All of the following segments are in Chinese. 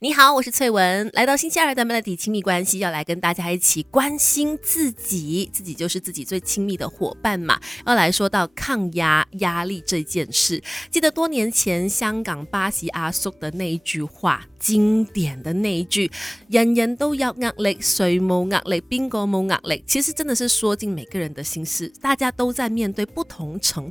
你好，我是翠文，来到星期二的 Melody 亲密关系，要来跟大家一起关心自己，自己就是自己最亲密的伙伴嘛。要来说到抗压压力这件事，记得多年前香港巴西阿叔的那一句话。经典的那一句“人人都有压力，谁冇压力，边个冇压力”，其实真的是说尽每个人的心事。大家都在面对不同程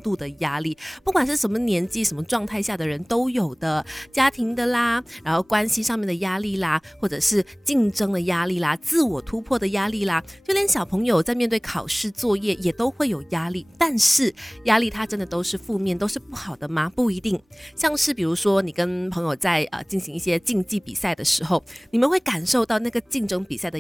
度的压力，不管是什么年纪、什么状态下的人都有的，家庭的啦，然后关系上面的压力啦，或者是竞争的压力啦，自我突破的压力啦，就连小朋友在面对考试作业也都会有压力。但是压力它真的都是负面，都是不好的吗？不一定。像是比如说你跟朋友在呃进行一些竞技比赛的时候，你们会感受到那个竞争比赛的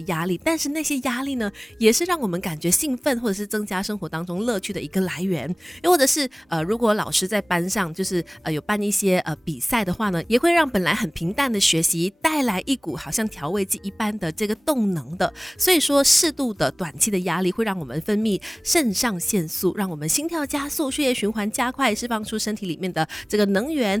压力，但是那些压力呢，也是让我们感觉兴奋或者是增加生活当中乐趣的一个来源。又或者是呃，如果老师在班上就是呃有办一些呃比赛的话呢，也会让本来很平淡的学习带来一股好像调味剂一般的这个动能的。所以说，适度的短期的压力会让我们分泌肾上腺素，让我们心跳加速，血液循环加快，释放出身体里面的这个能源，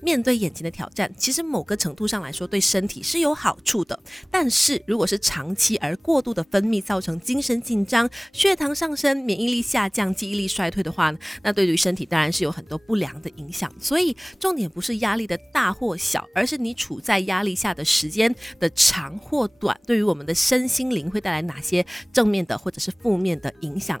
面对眼前的挑战。其实某个程度上来说，对身体是有好处的，但是如果是长期而过度的分泌，造成精神紧张、血糖上升、免疫力下降、记忆力衰退的话，那对于身体当然是有很多不良的影响。所以重点不是压力的大或小，而是你处在压力下的时间的长或短，对于我们的身心灵会带来哪些正面的或者是负面的影响。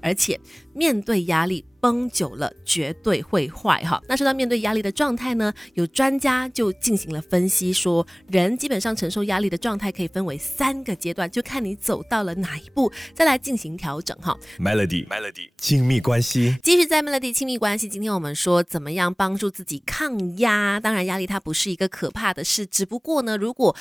而且面对压力。绷久了绝对会坏哈。那说到面对压力的状态呢，有专家就进行了分析，说人基本上承受压力的状态可以分为三个阶段，就看你走到了哪一步，再来进行调整哈。Melody，Melody，亲密关系，继续在 Melody 亲密关系。今天我们说怎么样帮助自己抗压？当然，压力它不是一个可怕的事，只不过呢，如果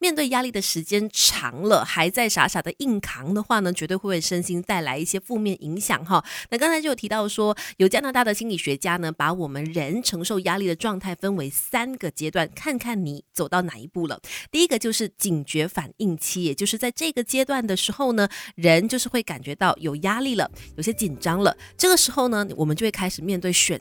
面对压力的时间长了，还在傻傻的硬扛的话呢，绝对会为身心带来一些负面影响哈。那刚才就有提到说。有加拿大的心理学家呢，把我们人承受压力的状态分为三个阶段，看看你走到哪一步了。第一个就是警觉反应期，也就是在这个阶段的时候呢，人就是会感觉到有压力了，有些紧张了。这个时候呢，我们就会开始面对选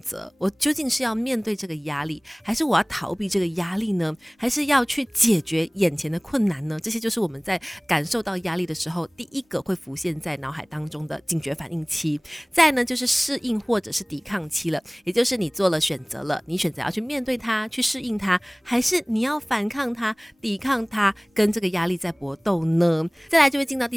择：我究竟是要面对这个压力，还是我要逃避这个压力呢？还是要去解决眼前的困难呢？这些就是我们在感受到压力的时候，第一个会浮现在脑海当中的警觉反应期。再呢，就是适应或或者是抵抗期了，也就是你做了选择了，你选择要去面对它，去适应它，还是你要反抗它、抵抗它，跟这个压力在搏斗呢？再来就会进到第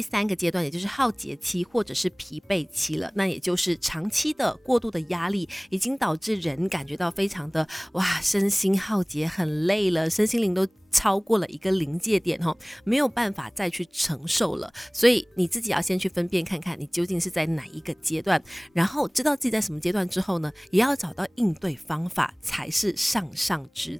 三个阶段，也就是耗竭期或者是疲惫期了。那也就是长期的过度的压力，已经导致人感觉到非常的哇，身心耗竭，很累了，身心灵都。超过了一个临界点哈，没有办法再去承受了，所以你自己要先去分辨看看你究竟是在哪一个阶段，然后知道自己在什么阶段之后呢，也要找到应对方法才是上上之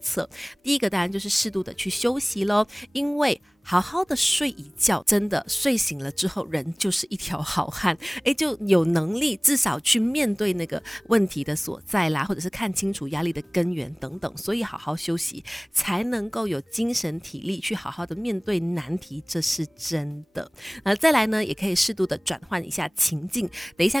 策。第一个当然就是适度的去休息喽，因为。好好的睡一觉，真的睡醒了之后，人就是一条好汉，诶，就有能力至少去面对那个问题的所在啦，或者是看清楚压力的根源等等。所以好好休息，才能够有精神体力去好好的面对难题，这是真的。那再来呢，也可以适度的转换一下情境。等一下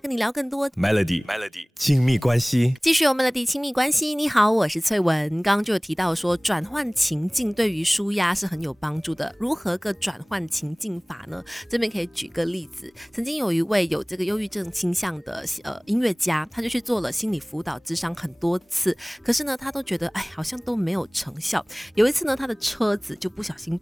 跟你聊更多。Melody，Melody，亲密关系，继续我们的亲密关系。你好，我是翠文。刚刚就有提到说，转换情境对于舒压是很有帮助的。如如何个转换情境法呢？这边可以举个例子，曾经有一位有这个忧郁症倾向的呃音乐家，他就去做了心理辅导智商很多次，可是呢，他都觉得哎，好像都没有成效。有一次呢，他的车子就不小心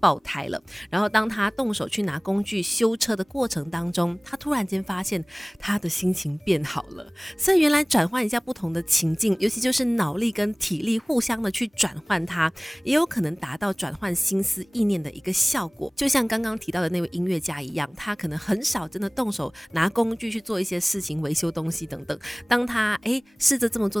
爆胎了，然后当他动手去拿工具修车的过程当中，他突然间发现他的心情变好了。所以原来转换一下不同的情境，尤其就是脑力跟体力互相的去转换它，也有可能达到转换心思意念的一个。效果就像刚刚提到的那位音乐家一样，他可能很少真的动手拿工具去做一些事情，维修东西等等。当他哎试着这么做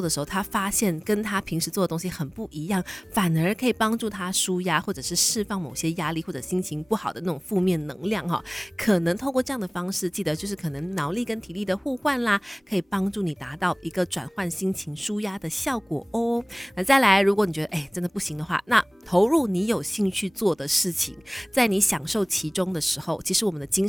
的时候，他发现跟他平时做的东西很不一样，反而可以帮助他舒压，或者是释放某些压力或者心情不好的那种负面能量哈。可能透过这样的方式，记得就是可能脑力跟体力的互换啦，可以帮助你达到一个转换心情、舒压的效果哦。那再来，如果你觉得哎真的不行的话，那投入你有兴趣做的事情。在你享受其中的时候，其实我们的精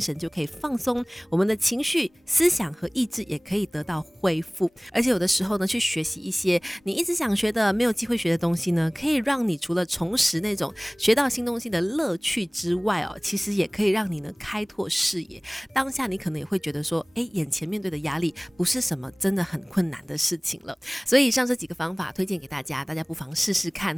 神就可以放松，我们的情绪、思想和意志也可以得到恢复。而且有的时候呢，去学习一些你一直想学的、没有机会学的东西呢，可以让你除了重拾那种学到新东西的乐趣之外哦，其实也可以让你呢开拓视野。当下你可能也会觉得说，哎，眼前面对的压力不是什么真的很困难的事情了。所以以上这几个方法推荐给大家，大家不妨试试看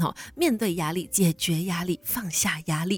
哈。面对压力，解决压力，放下压力。